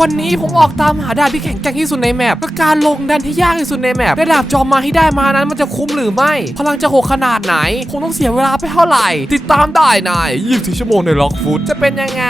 วันนี้ผมออกตามหาดาบที่แข็งแกร่งที่สุดในแมปและการลงดันที่ยากที่สุดในแมปและดาบจอมมาให้ได้มานั้นมันจะคุ้มหรือไม่ พลังจะโหดขนาดไหน ผมต้องเสียเวลาไปเท่าไหร่ ติดตามได้ใน24ชั่วโมงในล็อกฟุตจะเป็นยังไง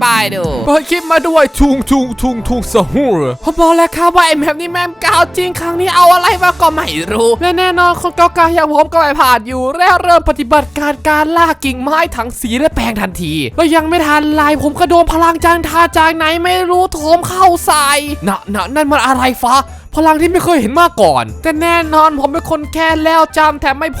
ไปดูเปิดคลิปมาด้วยทุงทุงทุงทุงสหูผมบอกแล้วครับว่าไอแมปนี้แม่งกาวจริงครั้งนี้เอาอะไรมาก็ไม่รู้และแน่นอนคนเก่าๆอย่างผมก็ไม่ผ่านอยู่และเริ่มปฏิบัติการการล่ากิ่งไม้ถังสีและแปลงทันทีแล้วยังไม่ทันไรผมก็โดนพลังจางทาจากไหนไม่รู้โคมเข้าใส่นะนะนั่นมันอะไรฟ้า พลังที่ไม่เคยเห็นมาก่อน แต่แน่นอนผมเป็นคนแค่แล้วจำแถมไม่พ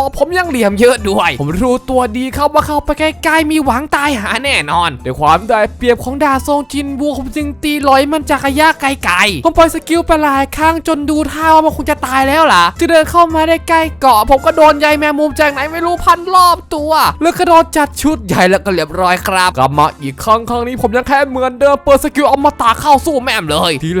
อผมยังเหลี่ยมเยอะด้วย ผมรู้ตัวดีครับว่าเข้าไปใกล้ๆมีหวังตายหาแน่นอนด้วยความได้เปรียบของดาโซงจินบูผมจึงตีลอยมันจากระยะไกลๆผมปล่อยสกิลไปหลายครั้งจนดูท่าว่ามันคงจะตายแล้วล่ะจะเดินเข้ามาได้ใกล้เกาะ ผมก็โดนใยแมงมุมจากไหนไม่รู้พันรอบตัว แล้วก็โดนจัดชุดใหญ่แล้วก็เรียบร้อยครับกลับมาอีกครั้งครั้งนี้ผมยังแค่เหมือนเดิมเปิดสกิลเอามาตาเข้าสู้แม่มเลย ทีแ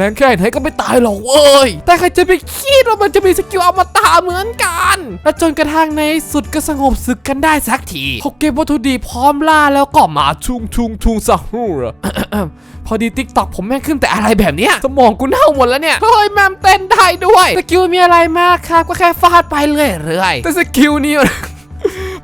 รงแค่ไหนก็ไม่ตายหรอกเว้ยแต่ใครจะไปคิดว่ามันจะมีสกิลเอามาตาเหมือนกัน และจนกระทั่งในสุดก็สงบศึกกันได้สักทีเขาเก็บวัตถุดิบพร้อมล่าแล้วก็มาชุงชุงชุงซะฮูรพอดีติ๊กต็อกผมแม่งขึ้นแต่อะไรแบบเนี้ยสมองกูเน่าหมดแล้วเนี่ย เฮ้ยแมมเต้นได้ด้วย สกิลมีอะไรมากครับ ก็แค่ฟาดไปเรื่อยๆแต่สกิลนี้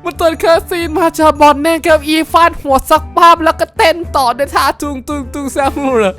มันเตินคาซีนมาจากบอลแน่กับอีฟาดหัวสักภาพแล้วก็เต้นต่อในท่าทุงทุงทุงซาฮูระ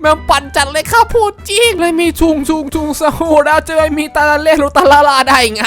แม่งปั่นจัดเลยครับพูดจริงเลยมีทุงทุงทุงซาฮูแล้วจะไม่มีตาลาเล่หรือตาลาลาได้ไง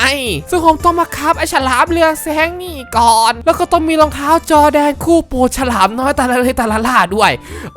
ซึ่งผมต้องมาคับไอฉลามเรือแสงนี่ก่อน แล้วก็ต้องมีรองเท้าจอแดนคู่โปฉลามน้อยตาลาเล่ตาลาลาด้วย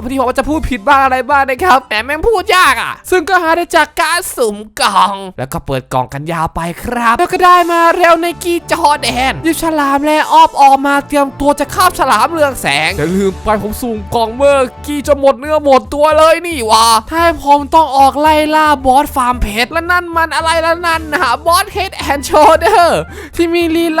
พอดีบอกว่าจะพูดผิดบ้างอะไรบ้างนะครับแต่แม่งพูดยากอะ ซึ่งก็หาได้จากการสุ่มกล่อง แล้วก็เปิดกล่องกันยาวไปครับ แล้วก็ได้มาเร็วในกีจอแดนยิบฉลลามและออบออกมาเตรียมตัวจะคาบฉลามเรืองแสงแต่ลืมไปผมสุ่มกล่องเมื่อกี้จะหมดเนื้อหมดตัวเลยนี่วะถ้าให้ผมต้องออกไล่ล่าบอสฟาร์มเพชรและนั่นมันอะไรละนั่นนะบอสเฮดแอนด์โชเดอร์ที่มีลีล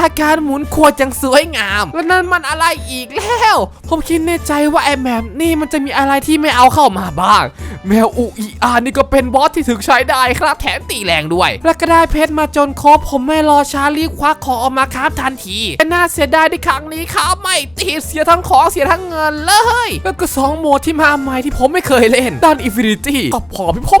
าการหมุนขวดอย่างสวยงาม และนั่นมันอะไรอีกแล้ว ผมคิดในใจว่าไอ้แมมนี่มันจะมีอะไรที่ไม่เอาเข้ามาบ้าง แมวอุอีอานี่ก็เป็นบอสที่ถึกใช้ได้ครับแถมตีแรงด้วย แล้วก็ได้เพชรมาจนครบผมไม่รอช้ารีบควักของออกมาครับทันทีแต่น่าเสียดายที่ครั้งนี้ครับไม่ตีเสียทั้งของเสียทั้งเงินเลย แล้วก็สองโหมดที่มาใหม่ที่ผมไม่เคยเล่นด้านอินฟินิตี้กับผอพิภพ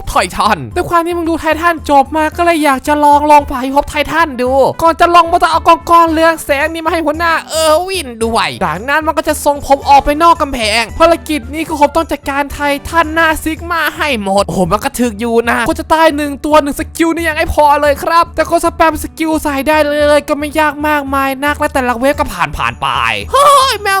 ไททันด้วยความที่มึงดูไททันจบมาก็เลยอยากจะลองลองผ่าพิภพไททันดู ก่อนจะลองมาต้องเอากองกรเรืองแสงนี่มาให้หัวหน้าเออร์วินด้วยจากนั้นมันก็จะส่งผมออกไปนอกกำแพงภารกิจนี้ก็ผมต้องจัดการไททันหน้าซิกมาให้หมดโอ้โหมันก็ถึกอยู่นะก็จะตายหนึ่งตัวหนึ่งสกิลนี่ยังไม่พอเลยครับ แต่ก็สแปมสกิลใส่ได้เลยก็ไม่ยากมากมายนักและแต่ละเวฟก็ผ่านผ่านไปเฮ้ยแมว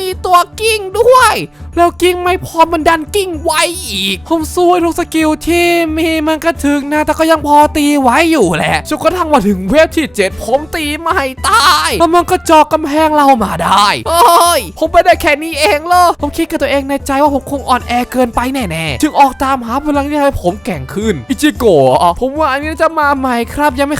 มีตัวกิ้งด้วย แล้วกิ้งไม่พอมันดันกิ้งไว้อีก ผมสู้ทุกสกิลที่มีมันก็ถึงนะ แต่ก็ยังพอตีไว้อยู่แหละจนกระทั่งมาถึงเวฟที่ 7 ผมตีไม่ตายแล้วมันก็จอกกำแพงเรามาได้เฮ้ยผมไม่ได้แค่นี้เองเหรอผมคิดกับตัวเองในใจว่าผมคงอ่อนแอเกินไปแน่ๆจึงออกตามหาพลังที่ทำให้ผมแกร่งขึ้นอิจิโกะผมว่าอันนี้จะมาใหม่ครับยังไม่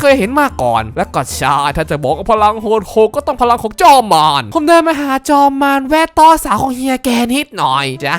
เคยเห็นมาก่อน และก็ช่ถ้าจะบอกว่าพลังโหดโหก็ต้องพลังของจอมมารผมเดินมาหาจอมมารแวะต้อสาวของเฮียแกนิดหน่อยจ้า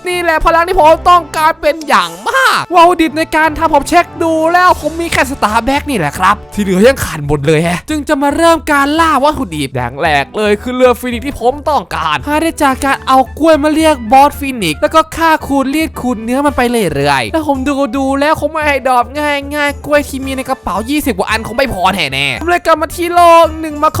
นี่แหละพลังที่ผมต้องการเป็นอย่างมากวัตถุดิบในการทำผมเช็คดูแล้วผมมีแค่สตาร์แบ็กนี่แหละครับ ที่เหลือยังขาดหมดเลยแฮะ จึงจะมาเริ่มการล่าวัตถุดิบอย่างแรกเลยคือเรือฟินิกซ์ที่ผมต้องการหาได้จากการเอากล้วยมาเรียกบอสฟินิกแล้วก็ฆ่าคูณเลียดคูณเนื้อมันไปเรื่อยๆแล้วผมดูดูแล้วคงไม่ให้ดอกง่ายง่ายๆกล้วยที่มีในกระเป๋า 20กว่าอันคงไม่พอแน่แน่ๆผมเลยกลับมาที่โลกหนึ่งมาข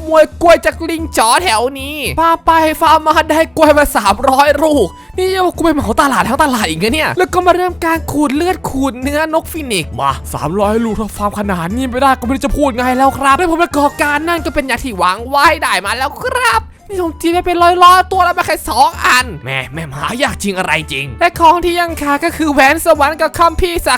โมยกล้วยจากลิงจ๋อแถวนี้ฟาไปฟามาได้กล้วยมา300ลูกนี่ยังกูไปเหมาตลาดทั้งตลาดอีกนะเนี่ย แล้วก็มาเริ่มการขูดเลือดขูดเนื้อนกฟินิกซ์มา 300 ลูกถ้าฟาร์มขนาดนี้ไม่ได้ก็ไม่รู้จะพูดไงแล้วครับแล้วผมประกอบการนั่นก็เป็นอย่างที่หวังไว้ได้มาแล้วครับนี่ผมจีนไปเป็นร้อยร้อยๆตัวแล้วมาแค่สองอัน แม่แม่หายากจริงอะไรจริง และของที่ยังขาดก็คือแหวนสวรรค์กับคัมภีร์ศั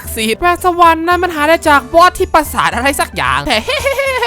กดิ์สิทธิ์แหวนสวรรค์นั้นมันหาได้จากบอสที่ประสาทอะไรสักอย่างแต่เฮ้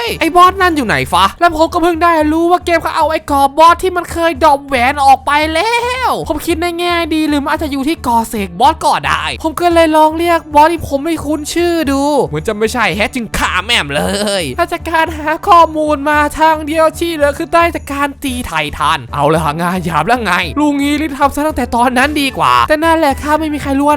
ยไอ้บอสนั่นอยู่ไหนฟะแล้วผมก็เพิ่งได้รู้ว่าเกมเขาเอาไอ้กอบอสที่มันเคยดรอปแหวนออกไปแล้วผมคิดในแง่ดีหรือมันอาจจะอยู่ที่กอเสกบอสก็ได้ ผมก็เลยลองเรียกบอสที่ผมไม่คุ้นชื่อดู เหมือนจะไม่ใช่แฮจึงฆ่าแม่มเลย ถ้าจากการหาข้อมูลมาทางเดียวที่เหลือคือได้จากการตีไททันเอาลยหางานหยาบแล้วไงลุงงี้รีบทำซะตั้งแต่ตอนนั้นดีกว่า แต่นั่นแหละค่ะไม่มีใครรู้อ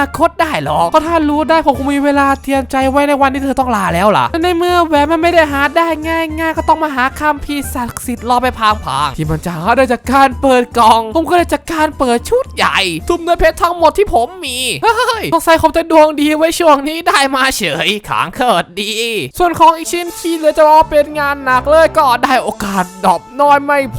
นาคตได้หรอกเพราะถ้ารู้ได้ผมคงมีเวลาเตรียมใจไว้ในวันที่เธอต้องลาแล้วล่ะในเมื่อแหวนมันไม่ได้หาได้ง่ายๆก็ต้องมาหาคำพีร์ศักดิ์สิทธิ์รอไปพางๆที่มันจะหาได้จากการเปิดกล่อง ผมก็เลยจากการเปิดชุดใหญ่ ทุ่มเงินเพชรทั้งหมดที่ผมมีเฮ้ยต้องใส่ผมจะดวงดีไว้ช่วงนี้ได้มาเฉยขางเขิดดี ส่วนของอีกชิ้นที่เหลือจะรอเป็นงานหนักเลยก็ได้โอกาสดอปน้อยไม่พ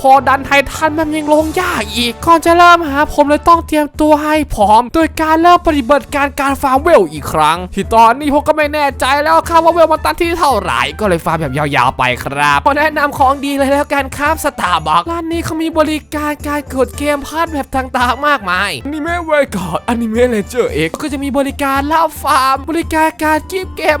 อดันไททันมันยังลงยากอีกก่อนจะเริ่มหาผมเลยต้องเตรียมตัวให้พร้อม โดยการเริ่มปฏิบัติการการฟาร์มเวลอีกครั้ง ที่ตอนนี้ผมก็ไม่แน่ใจแล้วครับว่าเวลมันตันที่เท่าไหร่ก็เลยฟาร์มแบบยาวๆไปครับขอแนะนำของดีเลยแล้วกันครับสตาร์บัคร้านนี้เขามีบริการการกดเกมพาร์ทแบบต่างๆมากมายอนิเมะเวกอดอนิเมะเลเจอร์เอ็กก็จะมีบริการล่าฟาร์ม บริการการกิฟเกม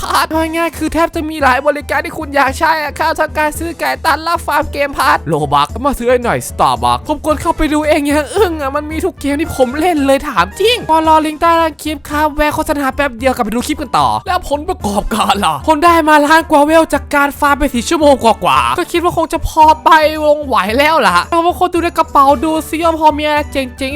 พาร์ทง่ายๆคือแทบจะมีหลายบริการที่คุณอยากใช้อะครับทั้งการซื้อไก่ตันล่าฟาร์มเกมพาร์ทโลบักก็มาซื้อให้หน่อยสตาร์บัคผมกดเข้าไปดูเองยังอึ้งอะมันมีทุกเกมที่ผมเล่นเลยถามจริงพอรอลิงก์ใต้ล่างคลิปครับแวะโฆษณาแป๊บเดียวกลับไปดูคลิปกันต่อ แล้วผลประกอบการล่ะผมได้มาล้านกว่าเวลจากการฟาร์มไปสี่ชั่วโมงกว่าๆก็คิดว่าคงจะพอไปลงไหวแล้วล่ะเอาว่าคนดูในกระเป๋าดูซิว่าพอมีอะไรเจ๋ง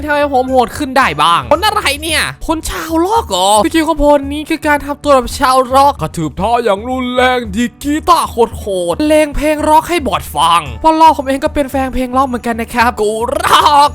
ๆทำให้ผมโหดขึ้นได้บ้างผลอะไรเนี่ยผลชาวโลกเหรอวิธีของผลนี้คือการทำตัวแบบชาวร็อกกระถืบท่ออย่างรุนแรงดีดกีตาร์โคตรๆเลงเพลงร็อกให้บอดฟังเพราะรอผมเองก็เป็นแฟนเพลงร็อกเหมือนกันนะครับกูร็อก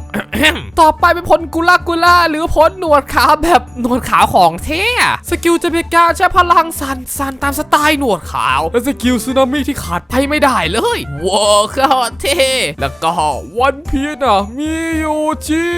ต่อไปเป็นผลกุลากุล่าหรือผลหนวดขาวแบบหนวดขาวของเท่สกิลจะเป็นการใช้พลังสันสันตามสไตล์หนวดขาว และสกิลสึนามิที่ขาดไปไม่ได้เลยว้าวโคตรเท่แล้วก็วันพีชอะมีอยู่จริ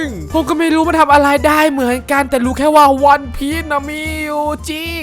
งผมก็ไม่รู้มันทำอะไรได้เหมือนกันแต่รู้แค่ว่าวันพีชนะมีอยู่จริง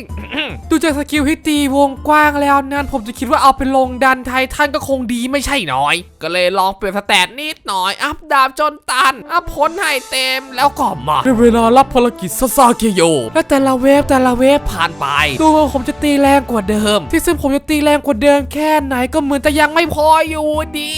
ดูจากสกิลที่ตีวงกว้างแล้วนั้น ผมจะคิดว่าเอาไปลงดันไททันก็คงดีไม่ใช่น้อย ก็เลยลองเปลี่ยนสแตทนิดหน่อย อัพดาบจนตัน อัพผลให้เต็มแล้วก็มาในเวลารับภารกิจซาซาเกโยและแต่ละเวฟแต่ละเวฟผ่านไป ดูว่าผมจะตีแรงกว่าเดิม ที่ซึ่งผมจะตีแรงกว่าเดิมแค่ไหนก็เหมือนแต่ยังไม่พออยู่ดี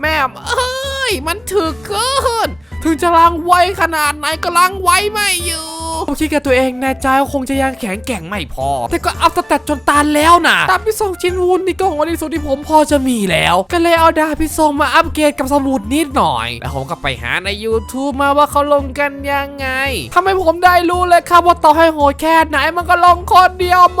แม่เอ้ย มันถึกเกิน ถึงจะล้างไวขนาดไหนก็ล้างไวไม่อยู่ ผมคิดกับตัวเองในใจว่าคงจะยังแข็งแกร่งไม่พอ แต่ก็อัพสแตทจนตันแล้วนะดาบพิศงชิ้นวุ้นนี่ก็ของวันที่สุดที่ผมพอจะมีแล้ว ก็เลยเอาดาบพิศงมาอัปเกรดกับสมุดนิดหน่อย แล้วผมก็ไปหาใน YouTube มาว่าเขาลงกันยังไงทำให้ผมได้รู้เลยครับว่าต่อให้โหดแค่ไหนมันก็ลงคนเดียวไ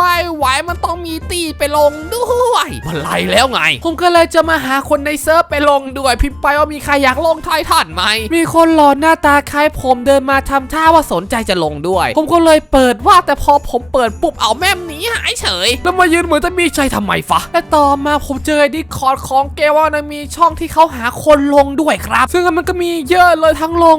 ม่ไหวมันต้องมีตีไปลงด้วยมันไรแล้วไง ผมก็เลยจะมาหาคนในเซิร์ฟไปลงด้วยพิมพ์ไปว่ามีใครอยากลงไททันไหมมีคนหล่อหน้าตาคล้ายผมเดินมาทำท่าว่าสนใจจะลงด้วยผมก็เลยเปิดว่าแต่พอผมเปิดปุ๊บเอาแม่มหนีหายเฉย แล้วมายืนเหมือนจะมีใจทำไมฟะและต่อมาผมเจอดิคอร์ดของเกว่านะมีช่องที่เขาหาคนลงด้วยครับ ซึ่งมันก็มีเยอะเลยทั้งลง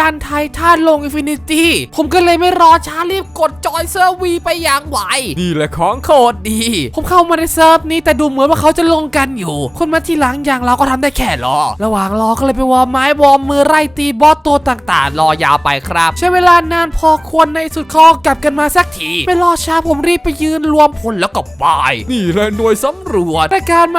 ดันไททันลงอินฟินิตี้ผมก็เลยไม่รอช้ารีบกดจอยเซิร์ฟวีไปอย่างไวนี่แหละของโคตรดี ผมเข้ามาในเซิร์ฟนี้แต่ดูเหมือนว่าเขาจะลงกันอยู่ คนมาที่หลังอย่างเราก็ทำได้แค่รอ ระหว่างรอก็เลยไปวอร์มไม้วอร์มมือไล่ตีบอสตัวต่างๆ รอยาวไปครับ ใช้เวลานานพอควรในสุดคอกลับกันมาสักทีไม่รอช้าผมรีบไปยืนรวมพลแล้วก็บาย นี่แหละหน่วยสำรวจในการม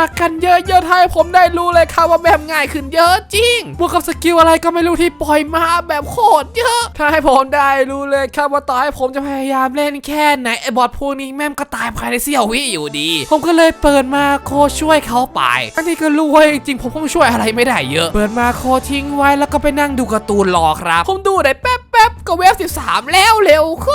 ากันเยอะๆให้ผมได้รู้เลยครับว่าแบบง่ายขึ้นเยอะจริงบวกกับสกิลอะไรก็ไม่รู้ที่ปล่อยมาแบบโคตรเยอะ ถ้าให้ผมได้รู้เลยครับว่าต่อให้ผมจะพยายามเล่นแค่ไหนไอ้บอสพวกนี้แม่มก็ตายภายในเสี้ยววิอยู่ดี ผมก็เลยเปิดมาโคช่วยเขาไปอันนี้ก็รู้ว่าจริงๆผมคงช่วยอะไรไม่ได้เยอะ เปิดมาโคทิ้งไว้แล้วก็ไปนั่งดูการ์ตูนรอครับ ผมดูได้แป๊บ แป๊บก็เวฟ13 แล้วเร็วโค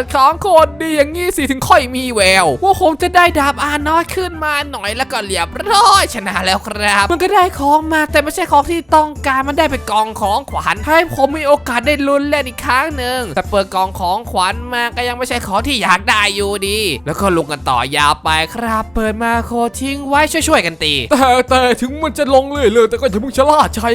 ตรของโคตรดีอย่างงี้สิถึงค่อยมีแววว่าผมจะได้ดาบอาน้อยขึ้นมาหน่อยแล้วก็เรียบร้อยชนะแล้วครับ มันก็ได้ของมาแต่ไม่ใช่ของที่ต้องการมันได้เป็นกองของขวัญให้ผมมีโอกาสได้ลุ้นเล่นอีกครั้งหนึ่งแต่เปิดกองของขวัญมาก็ยังไม่ใช่ของที่อยากได้อยู่ดี แล้วก็ลุกกันต่อยาวไปครับ เปิดมาโคทิ้งไว้ช่วยๆกันตีแต่แต่ถึงมันจะลงเลยเลยแต่ก็อย่าเพิ่งชะล่าใจ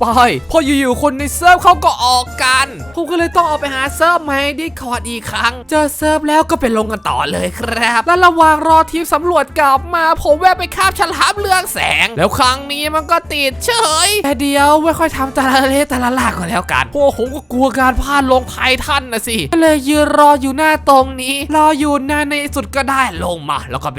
ไปพราะอยู่ๆคนในเซิร์ฟเขาก็ออกกันผมก็เลยต้องออกไปหาเซิร์ฟใหมดิคอร์ดอีกครั้ง เจอเซิร์ฟแล้วก็ไปลงกันต่อเลยครับ แล้วระหว่างรอทีมสำรวจกลับมา ผมแวะไปคาบฉลามเรืองแสง แล้วครั้งนี้มันก็ติดเฉยแต่เดียวไม่ค่อยทำแต่ละเลแต่ละลากก็แล้วกันพวกผมก็กลัวการพลาดลงไททันนะสิก็เลยยืนรออยู่หน้าตรงนี้ รออยู่นานในสุดก็ได้ลงมา แล้วก็ไป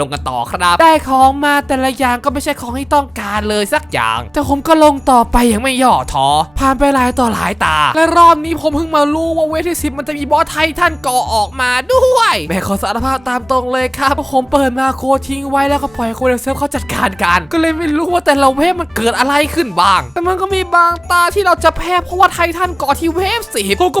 ลงกันต่อครับ ได้ของมาแต่ละอย่างก็ไม่ใช่ของที่ต้องการเลยสักอย่าง แต่ผมก็ลงต่อไปอย่างไม่ย่อท้อผ่านไปหลายต่อหลายตา และรอบนี้ผมเพิ่งมารู้ว่าเวทที่ที่10มันจะมีบอสไททันก่อออกมาด้วยแม่ขอสารภาพตามตรงเลยครับพราะผมเปิดมาโคทิ้งไว้แล้วก็ปล่อยให้คนในเซฟเขาจัดการกัน ก็เลยไม่รู้ว่าแต่ละเวฟมันเกิดอะไรขึ้นบ้าง แต่มันก็มีบางตาที่เราจะแพ้เพราะว่าไททันก่อที่เวฟสิผมก็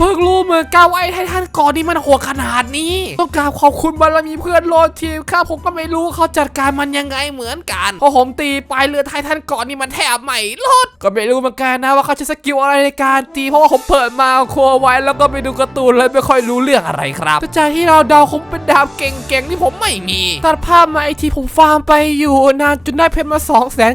เพิ่งรู้เหมือนกันว่าไอ้ไททันก่อนี่มันโหดขนาดนี้ต้องกราบขอบคุณบารมีเพื่อนโลทีมครับผมก็ไม่รู้เขาจัดการมันยังไงเหมือนกันพอผมตีไปเรือไททันก่อนนี่มันแทบไม่รอดก็ไม่รู้เหมือนกันนะว่าเขาจะสกิลอะไรในการตีเพราะว่าผมเปิดมาโคไว้แล้วก็ไปดูการ์ตูนเลยไม่ค่อยรู้เรื่องอะไรครับแต่จากที่เราเดาคงเป็นดาวเก่งๆที่ผมไม่มี ตัดภาพมาไอทีผมฟาร์มไปอยู่นานจนได้เพชรมา2 0 0แสน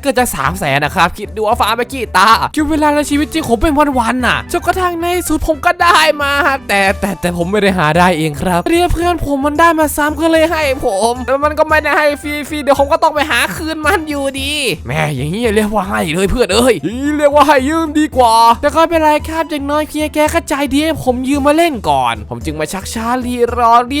เกินจะ3 0 0แสนนะครับ คิดดูว่าฟาร์มไปกี่ตาคิดเวลาในชีวิตจริงผมเป็นวันๆน่ะจนกระทั่งในสุดผมก็ได้มา แต่แต่แต่ผมไม่ได้หาได้เองครับ เรียกเพื่อนผมมันได้มาซ้ำก็เลยให้ผมแต่มันก็ไม่ได้ให้ฟรีๆเดี๋ยวผมก็ต้องไปหาคืนมันอยู่ดี แม่อย่างนี้อย่าเรียกว่าให้เลยเพื่อนเอ้ยอย่างนี้เรียกว่าให้ยืมดีกว่า แต่ก็เป็นไรครับอย่างน้อยเพียแกก็ใจดีให้ผมยืมมาเล่นก่อน ผมจึงมาชักช้ารีรอรี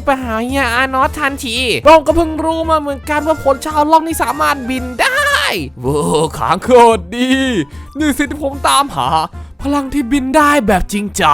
บไปหาเฮียอานอสทันทีบองก็เพิ่งรู้มาเหมือนกันว่าผลชาวล่องนี่สามารถบินได้เว้ขางโคตรดีนี่สิที่ผมตามหา ลังที่บินได้แบบจริงใจ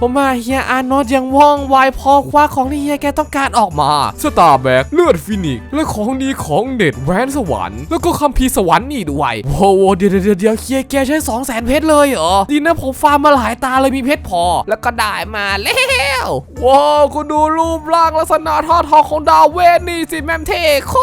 ผมมาเฮียอานอสยังว่องไวพอคว้าของที่เฮียแกต้องการออกมา สตาร์แบ็กเลือดฟินิก และของดีของเด็ดแหวนสวรรค์ แล้วก็คัมภีร์สวรรค์นี่ด้วยโว้โหเดี๋ยวเดี๋ยวเดี๋ยวเฮียแกใช้สองแสนเพชรเลยเหรอ ดีนะผมฟาร์มมาหลายตาเลยมีเพชรพอ แล้วก็ได้มาแล้วว้าวคุณดูรูปร่างลักษณะท่าทางของดาวเวนนี่สิแมมเท่โค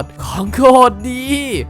ตรของโคตรดี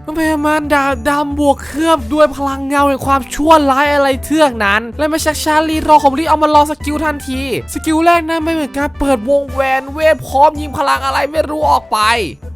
มันเป็นมันดาบดำบวกเคลือบด้วยพลังเงาในความชั่วร้ายอะไรเทือกนั้น และไม่ชักชาลีรอผมรีบเอามาลองสกิลทันที สกิลแรกนั้นไม่เหมือนการเปิดวงแหวนเวทพร้อมยิงพลังอะไรไม่รู้ออกไป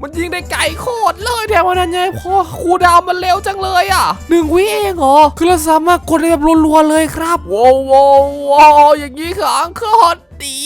มันยิงได้ไกลโคตรเลยแถมวันนั้นยังพอคูดาวมันเร็วจังเลยอะหนึ่งวิเองเหรอคือเราสามารถกดได้แบบรัวๆเลยครับว้าวว้าวว้าวอย่างนี้ขังโคตร ดี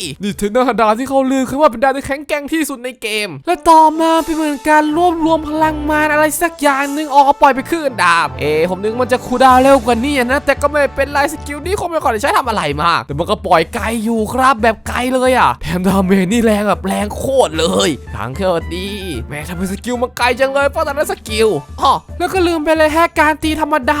นี่ถึงหน้าดาที่เขาลือกันว่าเป็นดาวที่แข็งแกร่งที่สุดในเกม และต่อมาเป็นเหมือนการรวบรวมพลังมารอะไรสักอย่างหนึ่งออกปล่อยไปขึ้นดาบ เอผมนึกมันจะคูดาวเร็วกว่านี้นะ แต่ก็ไม่เป็นไรสกิลนี้คงไม่ค่อยได้ใช้ทำอะไรมาก แต่มันก็ปล่อยไกลอยู่ครับแบบไกลเลยอะแถมดาเมจนี่แรงแบบแรงโคตรเลยทางโคตรดีแม่ทำไมสกิลมันไกลจังเลยเพราะแต่ละสกิลอ๋อแล้วก็ลืมไปเลยแฮะการตีธรรมดา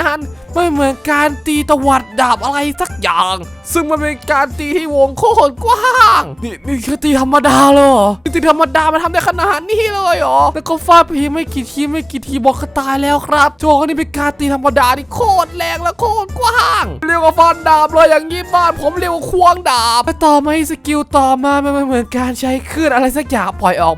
นั้นไม่เหมือนการตีตวัดดาบอะไรสักอย่าง ซึ่งมันเป็นการตีที่วงโคตรกว้าง นี่นี่คือตีธรรมดาเลยเหรอตีธรรมดามันทำได้ขนาดนี้เลยเหรอแล้วก็ฟาดไปไม่กี่ทีไม่กี่ทีบอกก็ตายแล้วครับโจก็นี่เป็นการตีธรรมดาที่โคตรแรงและโคตรกว้าง เรียกว่าฟันดาบเลยอย่างนี้บ้านผมเรียกว่าควงดาบไปต่อมาอีกสกิลต่อมามันไม่เหมือนการใช้คลื่นอะไรสักอย่างปล่อยออก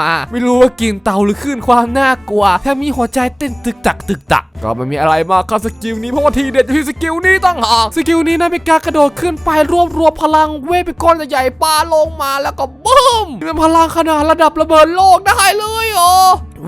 มา ไม่รู้ว่ากินเตาหรือคลื่นความน่ากลัวแถมมีหัวใจเต้นตึกตักตึกตักก็ไม่มีอะไรมากครับสกิลนี้เพราะว่าทีเด็ดอยู่ที่สกิลนี้ต้องหากสกิลนี้นะเป็นการกระโดดขึ้นไปรวบรวมพลังเวทเป็นก้อนใหญ่ๆปาลงมาแล้วก็บึ้มเป็นพลังขนาดระดับระเบิดโลกได้เลยเหรอ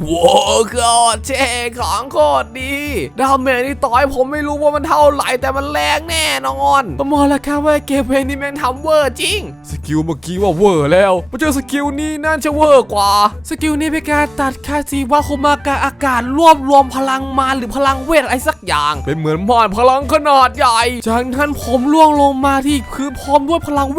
ว้าวโคตรเท่ของโคตรดีดาเมจนี่ต่อยผมไม่รู้ว่ามันเท่าไหร่แต่มันแรงแน่นอนประมาณแล้วครับว่าเกมเพลงนี้แม่งทำเวอร์จริง สกิลเมื่อกี้ว่าเวอร์แล้วมาเจอสกิลนี้น่าจะเวอร์กว่า สกิลนี้เป็นการตัดคาซีว่าโคมากาอากาศรวบรวมพลังมารหรือพลังเวทอะไรสักอย่าง เป็นเหมือนมารพลังขนาดใหญ่ จากนั้นผมล่วงลงมาที่พื้นพร้อมด้วยพลังเว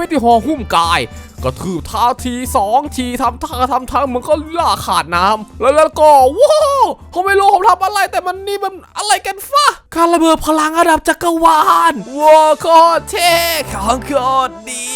ทที่ห่อหุ้มกาย ก็ถือท้าทีสองทีทำท่าทำทางเหมือนก็ล่าขาดน้ำแล้วแล้วก็ว้าวผมไม่รู้ผมทำอะไรแต่มันนี่มันอะไรกันฟะการระเบิดพลังระดับจักรวาลว้าวโคตรเท่ของโคตรดี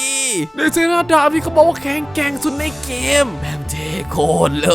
ในเซนาดาบที่เขาบอกว่าแข็งแกร่งสุดในเกมแม่งเท่โคตรเล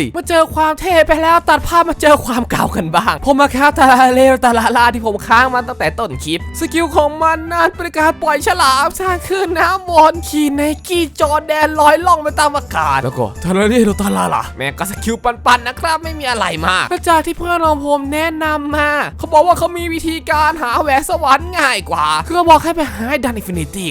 ย มาเจอความเท่ไปแล้วตัดภาพมาเจอความเก่ากันบ้าง ผมมาค้าตาลาเลวตาลาลาที่ผมค้างมาตั้งแต่ต้นคลิป สกิลของมันนั้นเป็นการปล่อยฉลามสร้างขึ้นน้ำบนขี่ในกี้จอแดนลอยล่องไปตามอากาศแล้วก็ทาราเลโตาลาลาแม่งก็สกิลปันๆนะครับไม่มีอะไรมากจากที่เพื่อนของผมแนะนำมา เขาบอกว่าเขามีวิธีการหาแหวนสวรรค์ง่ายกว่าคือเขาบอกให้ไปหาดันอินฟินิตี้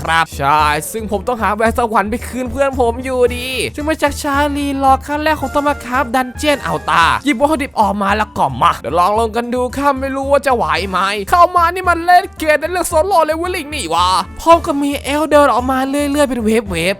ครับ ใช่ ซึ่งผมต้องหาแหวนสวรรค์ไปคืนเพื่อนผมอยู่ดีซึ่งมาจากชาลีรอขั้นแรกของตอมาครับดันเจียนเอาตาหยิบวัตถุดิบออกมาแล้วก็มาเดี๋ยวลองลงกันดูครับไม่รู้ว่าจะไหวไหมเข้ามานี่มันเล่นเกมในเรื่องโซโล่เลเวลลิ่งนี่วะพร้อกับมีเอลเดินออกมาเรื่อยๆเป็นเวฟเวฟ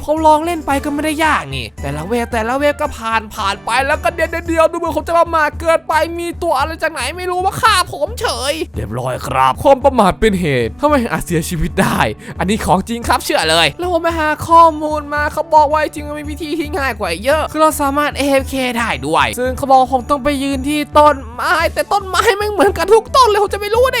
ผมลองเล่นไปก็ไม่ได้ยากนี่ แต่ละเวฟแต่ละเวฟก็ผ่านผ่านไปแล้วก็เดียวเดียวดูเหมือนผมจะประมาทเกินไปมีตัวอะไรจากไหนไม่รู้มาฆ่าผมเฉย เรียบร้อยครับความประมาทเป็นเหตุทำไมอาจเสียชีวิตได้ อันนี้ของจริงครับเชื่อเลย แล้วผมไปหาข้อมูลมาเขาบอกว่าจริงๆมันมีวิธีที่ง่ายกว่าเยอะ คือเราสามารถ AFK ได้ด้วย ซึ่งเขาบอกว่าผมต้องไปยืนที่ต้นไม้ แต่ต้นไม้ไม่เหมือนกันทุกต้นเลยผมจะไม่รู้ได้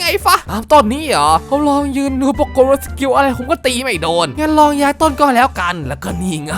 ไงฟะอ้าวต้นนี้เหรอผมลองยืนดูปรากฏว่าสกิลอะไรผมก็ตีไม่โดนงั้นลองย้ายต้นก็แล้วกันแล้วก็นี่ไง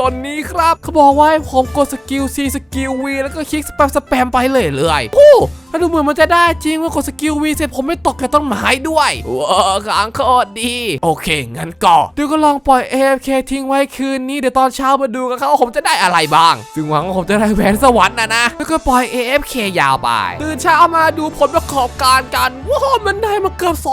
ตอนนี้ครับเขาบอกว่าให้ผมกดสกิล C สกิล V แล้วก็คลิกสแปมสแปมไปเลยเลยโอ้ แล้วดูเหมือนมันจะได้จริงว่ากดสกิล V เสร็จผมไม่ตกกับต้นไม้ด้วยว้าวขางโคตรดี โอเค งั้นก็เดี๋ยวก็ลองปล่อย AFK ทิ้งไว้คืนนี้เดี๋ยวตอนเช้ามาดูกันครับว่าผมจะได้อะไรบ้าง ซึ่งหวังว่าผมจะได้แหวนสวรรค์นะนะ แล้วก็ปล่อย AFK ยาวไป ตื่นเช้ามาดูผลประกอบการกันว้าวมันได้มาเกือบ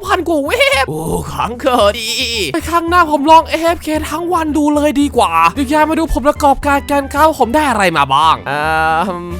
2,000 กว่าเวฟโอ้ขังเกิดดีไปครั้งหน้าผมลอง AFK ทั้งวันดูเลยดีกว่าเดี๋ยวยายมาดูผลประกอบการกันครับว่าผมได้อะไรมาบ้างอ่า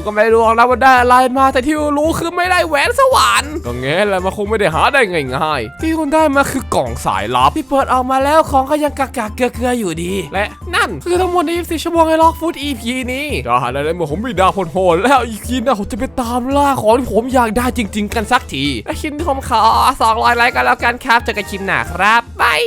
ก็ไม่รู้หรอกนะว่าได้อะไรมาแต่ที่รู้คือไม่ได้แหวนสวรรค์ก็แง่แหละมันคงไม่ได้หาได้ง่ายๆที่คุณได้มาคือกล่องสายลับที่เปิดออกมาแล้วของก็ยังกากๆเกลือๆอยู่ดี และนั่นคือทั้งหมดใน24ชั่วโมงในล็อกฟูด EP นี้ก็หาได้เมื่อผมมีดาวโหดๆแล้วอีกทีนะผมจะไปตามล่าของที่ผมอยากได้จริง ๆ กันสักทีและคลิปที่ผมขอ200ไลค์กันแล้วกันครับเจอกันคลิปหน้าครับบาย